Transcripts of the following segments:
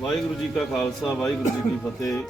ਵਾਹਿਗੁਰੂ ਜੀ ਕਾ ਖਾਲਸਾ, ਵਾਹਿਗੁਰੂ ਜੀ ਕੀ ਫਤਿਹ।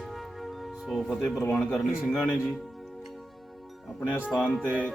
ਸੋ ਫਤਿਹ ਪ੍ਰਵਾਨ ਕਰਨੀ ਸਿੰਘਾਂ ਨੇ ਜੀ। ਆਪਣੇ ਸਥਾਨ ਤੇ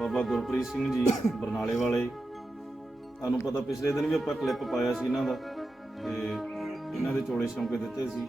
ਬਾਬਾ ਗੁਰਪ੍ਰੀਤ ਸਿੰਘ ਜੀ ਬਰਨਾਲੇ ਵਾਲੇ। ਤੁਹਾਨੂੰ ਪਤਾ ਪਿਛਲੇ ਦਿਨ ਵੀ ਆਪਾਂ ਕਲਿੱਪ ਪਾਇਆ ਸੀ ਇਹਨਾਂ ਦਾ, ਤੇ ਇਹਨਾਂ ਦੇ ਚੋਲੇ ਸੌਂਕੇ ਦਿੱਤੇ ਸੀ।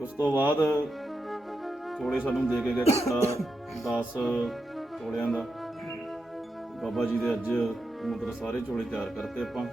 ਉਸ ਤੋਂ ਬਾਅਦ ਚੋਲੇ ਸਾਨੂੰ ਦੇ ਕੇ ਗਏ ਕੱਟਾ 10 ਚੋਲਿਆਂ ਦਾ। ਬਾਬਾ ਜੀ ਦੇ ਅੱਜ ਮਤਲਬ ਸਾਰੇ ਚੋਲੇ ਤਿਆਰ ਕਰਤੇ ਆਪਾਂ।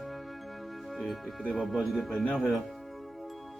ਤੇ ਇੱਕ ਤੇ ਬਾਬਾ ਜੀ ਦੇ ਪਹਿਨਿਆ ਹੋਇਆ,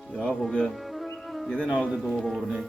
ਤੇ ਆਹ ਹੋ ਗਿਆ। ਇਹਦੇ ਨਾਲ ਦੇ ਦੋ ਹੋਰ ਨੇ,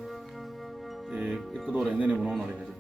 ਤੇ ਇੱਕ ਦੋ ਰਹਿੰਦੇ ਨੇ ਬਣਾਉਣ ਵਾਲੇ ਹਜੇ।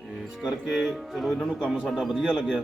ਤੇ ਇਸ ਕਰਕੇ ਚਲੋ ਇਹਨਾਂ ਨੂੰ ਕੰਮ ਸਾਡਾ ਵਧੀਆ ਲੱਗਿਆ।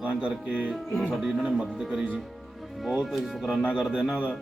ਤਾਂ ਕਰਕੇ ਸਾਡੀ ਇਹਨਾਂ ਨੇ ਮਦਦ ਕਰੀ ਜੀ। ਬਹੁਤ ਹੀ ਸ਼ੁਕਰਾਨਾ ਕਰਦੇ ਇਹਨਾਂ ਦਾ,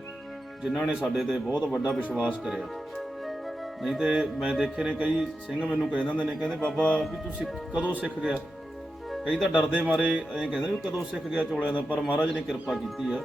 ਜਿਨ੍ਹਾਂ ਨੇ ਸਾਡੇ ਤੇ ਬਹੁਤ ਵੱਡਾ ਵਿਸ਼ਵਾਸ ਕਰਿਆ। ਨਹੀਂ ਤੇ ਮੈਂ ਦੇਖੇ ਨੇ ਕਈ ਸਿੰਘ ਮੈਨੂੰ ਕਹਿ ਦਿੰਦੇ ਨੇ, ਕਹਿੰਦੇ ਬਾਬਾ ਵੀ ਤੂੰ ਸਿੱਖ ਕਦੋਂ ਸਿੱਖ ਗਿਆ? ਕਈ ਤਾਂ ਡਰਦੇ ਮਾਰੇ ਐਂ ਕਹਿੰਦੇ ਨੇ ਵੀ ਕਦੋਂ ਸਿੱਖ ਗਿਆ ਚੋਲਿਆਂ ਦਾ ਪਰ ਮਹਾਰਾਜ ਨੇ ਕਿਰਪਾ ਕੀਤੀ ਆ।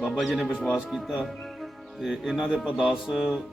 ਬਾਬਾ ਜੀ ਨੇ ਵਿਸ਼ਵਾਸ ਕੀਤਾ ਤੇ ਇਹਨਾਂ ਦੇ ਆਪਾਂ 10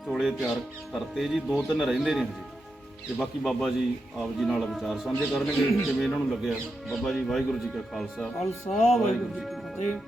ਚੋਲੇ ਤਿਆਰ ਕਰਤੇ ਜੀ ਦੋ ਤਿੰਨ ਰਹਿੰਦੇ ਨੇ ਹਜੇ। ਤੇ ਬਾਕੀ ਬਾਬਾ ਜੀ ਆਪ ਜੀ ਨਾਲ ਵਿਚਾਰ ਸਾਂਝੇ ਕਰਨਗੇ ਜਿਵੇਂ ਇਹਨਾਂ ਨੂੰ ਲੱਗਿਆ। ਬਾਬਾ ਜੀ ਵਾਹਿਗੁਰੂ ਜੀ ਕਾ ਖਾਲਸਾ। ਖਾਲਸਾ ਵਾਹਿਗੁਰੂ ਜੀ ਕੀ ਫਤਿਹ।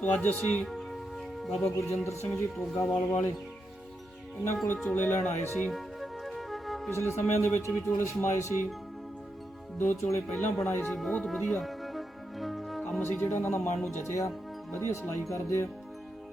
ਸੋ ਅੱਜ ਅਸੀਂ ਬਾਬਾ ਗੁਰਜਿੰਦਰ ਸਿੰਘ ਜੀ ਟੋਗਾਵਾਲ ਵਾਲੇ ਇਹਨਾਂ ਕੋਲ ਚੋਲੇ ਲੈਣ ਆਏ ਸੀ। ਪਿਛਲੇ ਸਮਿਆਂ ਦੇ ਵਿੱਚ ਵੀ ਚੋਲੇ ਸਮਾਏ ਸੀ। ਦੋ ਚੋਲੇ ਪਹਿਲਾਂ ਬਣਾਏ ਸੀ, ਬਹੁਤ ਵਧੀਆ। ਕੰਮ ਸੀ ਜਿਹੜਾ ਉਹਨਾਂ ਦਾ ਮਨ ਨੂੰ ਜਚਿਆ, ਵਧੀਆ ਸਿਲਾਈ ਕਰਦੇ ਆ,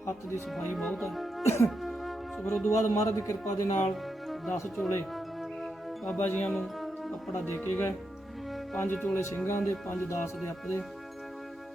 ਹੱਥ ਦੀ ਸਫ਼ਾਈ ਬਹੁਤ ਆ। ਸੋ ਫਿਰ ਉਦੋਂ ਬਾਅਦ ਮਹਾਰਾਜ ਦੀ ਕਿਰਪਾ ਦੇ ਨਾਲ 10 ਚੋਲੇ ਬਾਬਾ ਜੀਆਂ ਨੂੰ ਕੱਪੜਾ ਦੇ ਕੇ ਗਏ। ਪੰਜ ਚੋਲੇ ਸਿੰਘਾਂ ਦੇ, ਪੰਜ ਦਾਸ ਦੇ ਆਪਦੇ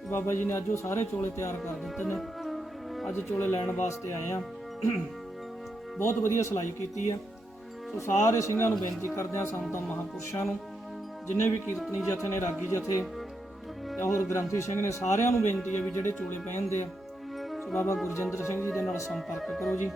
ਬਾਬਾ ਜੀ ਨੇ ਅੱਜ ਉਹ ਸਾਰੇ ਚੋਲੇ ਤਿਆਰ ਕਰ ਦਿੱਤੇ ਨੇ। ਅੱਜ ਚੋਲੇ ਲੈਣ ਵਾਸਤੇ ਆਏ ਆ। ਬਹੁਤ ਵਧੀਆ ਸਿਲਾਈ ਕੀਤੀ ਆ। ਸੋ ਸਾਰੇ ਸਿੰਘਾਂ ਨੂੰ ਬੇਨਤੀ ਕਰਦੇ ਆ, ਸੰਤਾਂ ਮਹਾਪੁਰਸ਼ਾਂ ਨੂੰ ਜਿੰਨੇ ਵੀ ਕੀਰਤਨੀ ਜਥੇ ਨੇ, ਰਾਗੀ ਜਥੇ ਤੇ ਹੋਰ ਗ੍ਰੰਥੀ ਸਿੰਘ ਨੇ, ਸਾਰਿਆਂ ਨੂੰ ਬੇਨਤੀ ਹੈ ਵੀ ਜਿਹੜੇ ਚੋਲੇ ਪਹਿਨਦੇ ਆ, ਸੋ ਬਾਬਾ ਗੁਰਜਿੰਦਰ ਸਿੰਘ ਜੀ ਦੇ ਨਾਲ ਸੰਪਰਕ ਕਰੋ ਜੀ।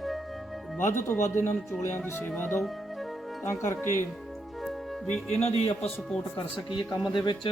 ਵੱਧ ਤੋਂ ਵੱਧ ਇਹਨਾਂ ਨੂੰ ਚੋਲਿਆਂ ਦੀ ਸੇਵਾ ਦਿਓ। ਤਾਂ ਕਰਕੇ ਵੀ ਇਹਨਾਂ ਦੀ ਆਪਾਂ ਸਪੋਰਟ ਕਰ ਸਕੀਏ ਕੰਮ ਦੇ ਵਿੱਚ।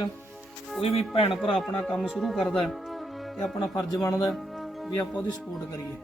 ਕੋਈ ਵੀ ਭੈਣ ਭਰਾ ਆਪਣਾ ਕੰਮ ਸ਼ੁਰੂ ਕਰਦਾ ਹੈ ਤੇ ਆਪਣਾ ਫਰਜ਼ ਬਣਦਾ ਹੈ ਵੀ ਆਪਾਂ ਉਹਦੀ ਸਪੋਰਟ ਕਰੀਏ।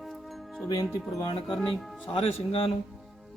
ਸੋ ਬੇਨਤੀ ਪ੍ਰਵਾਨ ਕਰਨੀ ਸਾਰੇ ਸਿੰਘਾਂ ਨੂੰ,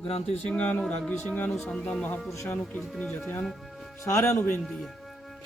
ਗ੍ਰੰਥੀ ਸਿੰਘਾਂ ਨੂੰ, ਰਾਗੀ ਸਿੰਘਾਂ ਨੂੰ, ਸੰਤਾਂ, ਮਹਾਪੁਰਸ਼ਾਂ ਨੂੰ, ਕੀਰਤਨੀ ਜਥਿਆਂ ਨੂੰ। ਸਾਰਿਆਂ ਨੂੰ ਬੇਨਤੀ ਹੈ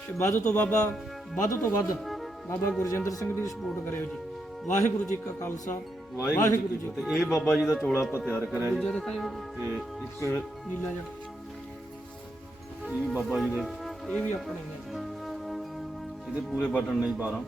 ਕਿ ਵੱਧ ਤੋਂ ਬਾਬਾ ਵੱਧ ਤੋਂ ਵੱਧ ਬਾਬਾ ਗੁਰਜਿੰਦਰ ਸਿੰਘ ਦੀ ਸਪੋਰਟ ਕਰਿਓ ਜੀ। ਵਾਹਿਗੁਰੂ ਜੀ ਕਾ ਖਾਲਸਾ ਵਾਹਿਗੁਰੂ ਜੀ ਫਤਿਹ। ਇਹ ਬਾਬਾ ਜੀ ਦਾ ਚੋਲਾ ਆਪਾਂ ਤਿਆਰ ਕਰਿਆ ਜੀ। ਤੇ ਇੱਕ ਨੀਲਾ ਜਿਹਾ। ਇਹ ਵੀ ਬਾਬਾ ਜੀ ਦੇ। ਇਹ ਵੀ ਆਪਣੇ ਨੇ। ਇਹਦੇ ਪੂਰੇ ਬਟਨ ਨੇ ਜੀ 12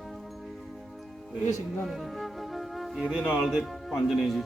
ਇਹ ਸਿੰਘਾਂ ਨੇ। ਇਹਦੇ ਨਾਲ ਦੇ ਪੰਜ ਨੇ ਜੀ।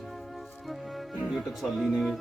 ਇਹ ਟਕਸਾਲੀ ਨੇ।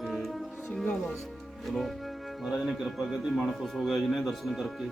ਤੇ ਸਿੰਘਾਂ ਦਾ ਚਲੋ ਮਹਾਰਾਜ ਨੇ ਕਿਰਪਾ ਕੀਤੀ, ਮਨ ਖੁਸ਼ ਹੋ ਗਿਆ ਜੀ ਨੇ ਦਰਸ਼ਨ ਕਰਕੇ।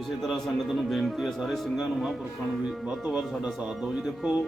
ਇਸੇ ਤਰ੍ਹਾਂ ਸੰਗਤ ਨੂੰ ਬੇਨਤੀ ਹੈ, ਸਾਰੇ ਸਿੰਘਾਂ ਨੂੰ, ਮਹਾਂਪੁਰਖਾਂ ਨੂੰ ਵੀ ਵੱਧ ਤੋਂ ਵੱਧ ਸਾਡਾ ਸਾਥ ਦਿਓ ਜੀ। ਦੇਖੋ,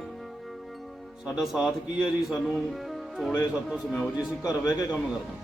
ਸਾਡਾ ਸਾਥ ਕੀ ਹੈ ਜੀ? ਸਾਨੂੰ ਚੋਲੇ ਸਭ ਤੋਂ ਸਮਿਓ ਜੀ, ਅਸੀਂ ਘਰ ਬਹਿ ਕੇ ਕੰਮ ਕਰਨਾ।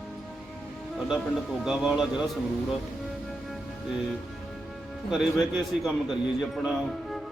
ਸਾਡਾ ਪਿੰਡ ਤੋਗਾਵਾਲ ਆ ਜ਼ਿਲ੍ਹਾ ਸੰਗਰੂਰ ਆ। ਤੇ ਘਰੇ ਬਹਿ ਕੇ ਅਸੀਂ ਕੰਮ ਕਰੀਏ ਜੀ ਆਪਣਾ,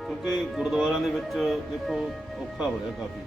ਕਿਉਂਕਿ ਗੁਰਦੁਆਰਿਆਂ ਦੇ ਵਿੱਚ ਦੇਖੋ, ਔਖਾ ਹੋ ਰਿਹਾ ਕਾਫੀ।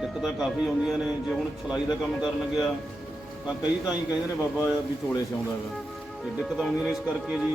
ਦਿੱਕਤਾਂ ਕਾਫੀ ਆਉਂਦੀਆਂ ਨੇ, ਜੇ ਹੁਣ ਛਲਾਈ ਦਾ ਕੰਮ ਕਰਨ ਲੱਗਿਆ ਤਾਂ ਕਈ ਤਾਂ ਹੀ ਕਹਿੰਦੇ ਨੇ ਬਾਬਾ ਵੀ ਚੋਲੇ ਸਿਆਉਂਦਾ ਹੈਗਾ। ਤੇ ਦਿੱਕਤ ਆਉਂਦੀਆਂ ਨੇ ਇਸ ਕਰਕੇ ਜੀ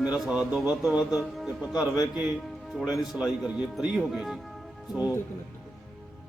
ਮੇਰਾ ਸਾਥ ਦਿਓ ਵੱਧ ਤੋਂ ਵੱਧ ਤੇ ਆਪਾਂ ਘਰ ਬਹਿ ਕੇ ਚੋਲਿਆਂ ਦੀ ਸਿਲਾਈ ਕਰੀਏ ਫ੍ਰੀ ਹੋ ਕੇ ਜੀ। ਸੋ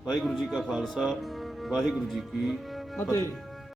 ਵਾਹਿਗੁਰੂ ਜੀ ਕਾ ਖਾਲਸਾ ਵਾਹਿਗੁਰੂ ਜੀ ਕੀ ਫਤਿਹ।